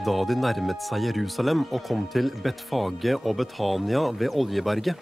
Da de nærmet seg Jerusalem og kom til Betfage og Betania ved Oljeberget,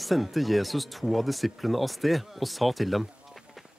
sendte Jesus to av disiplene av sted og sa til dem.: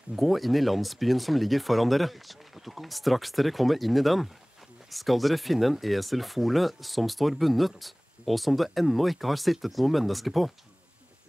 Gå inn i landsbyen som ligger foran dere. Straks dere kommer inn i den, skal dere finne en eselfole som står bundet, og som det ennå ikke har sittet noe menneske på.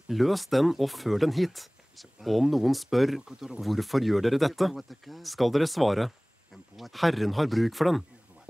Løs den og før den hit. Og om noen spør hvorfor gjør dere dette, skal dere svare Herren har bruk for den,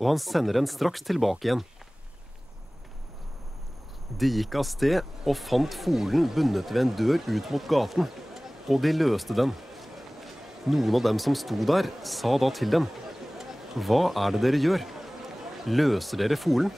og han sender den straks tilbake igjen. De gikk av sted og fant folen bundet ved en dør ut mot gaten, og de løste den. Noen av dem som sto der, sa da til dem, Hva er det dere gjør? Løser dere folen?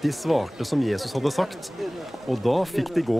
De svarte som Jesus hadde sagt, og da fikk de gå.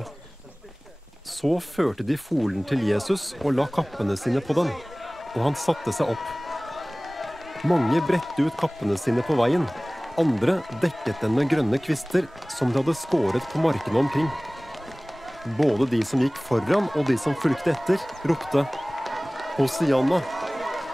Så førte de folen til Jesus og la kappene sine på den, og han satte seg opp. Mange bredte ut kappene sine på veien, andre dekket den med grønne kvister som de hadde skåret på markene omkring. Både de som gikk foran og de som fulgte etter, ropte Hosianna,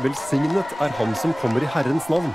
velsignet er han som kommer i Herrens navn.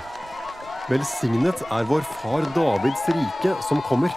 Velsignet er vår far Davids rike som kommer.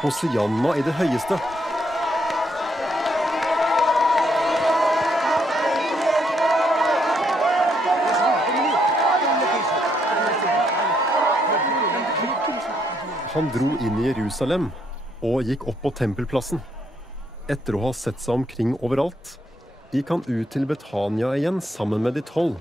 Hosianna i det høyeste. Han dro inn i Jerusalem og gikk opp på tempelplassen. Etter å ha sett seg omkring overalt, gikk han ut til Betania igjen sammen med de tolv,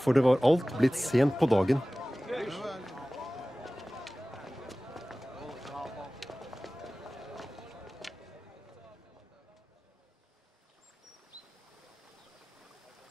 for det var alt blitt sent på dagen.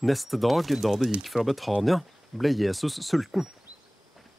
Neste dag, da det gikk fra Betania, ble Jesus sulten.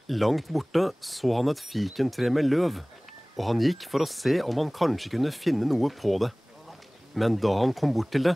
Langt borte så han et fikentre med løv, og han gikk for å se om han kanskje kunne finne noe på det. Men da han kom bort til det,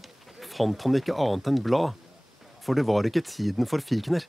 fant han ikke annet enn blad, for det var ikke tiden for fikener.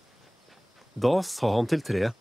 Da sa han til treet,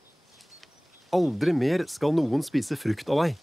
Aldri mer skal noen spise frukt av deg.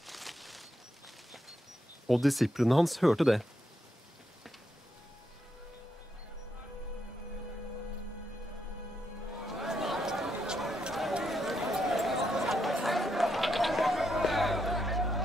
Og disiplene hans hørte det.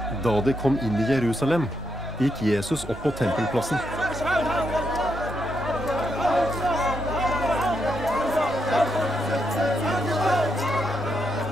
Da de kom inn i Jerusalem, gikk Jesus opp på tempelplassen.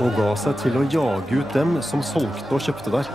Og ga seg til å jage ut dem som solgte og kjøpte der.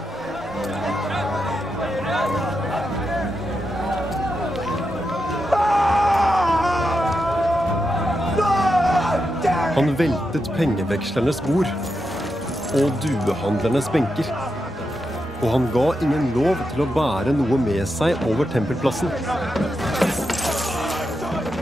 Han veltet pengevekslernes bord og duehandlernes benker. Og han ga ingen lov til å bære noe med seg over tempelplassen.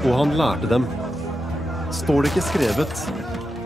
Og han lærte dem. Står det ikke skrevet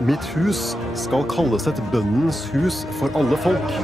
Mitt hus skal kalles et bønnens hus for alle folk.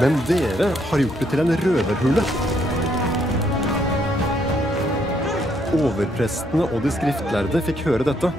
Men dere har gjort det til en røverhule. Overprestene og de skriftlærde fikk høre dette,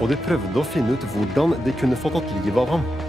og de prøvde å finne ut hvordan de kunne få tatt livet av ham.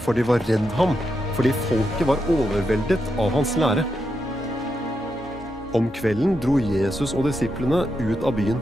For de var redd ham, fordi folket var overveldet av hans lære. Om kvelden dro Jesus og disiplene ut av byen.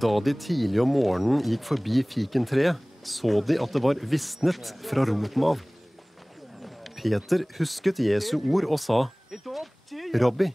Da de tidlig om morgenen gikk forbi fikentreet, så de at det var visnet fra roten av. Peter husket Jesu ord og sa, Rabbi,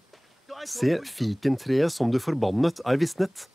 se fikentreet som du forbannet, er visnet.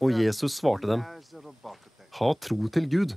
Og Jesus svarte dem, ha tro til Gud.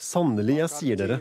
Sannelig, jeg sier dere,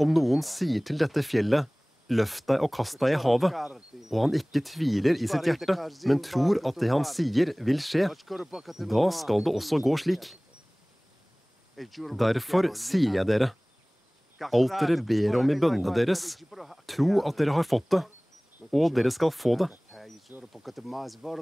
om noen sier til dette fjellet, løft deg og kast deg i havet, og han ikke tviler i sitt hjerte, men tror at det han sier, vil skje, da skal det også gå slik. Derfor sier jeg dere, alt dere ber om i bønnene deres, tro at dere har fått det, og dere skal få det.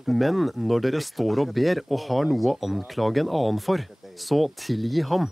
Men når dere står og ber og har noe å anklage en annen for, så tilgi ham,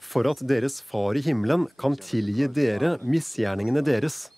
for at deres Far i himmelen kan tilgi dere misgjerningene deres.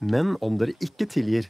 Men om dere ikke tilgir,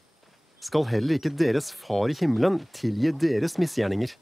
skal heller ikke deres Far i himmelen tilgi deres misgjerninger.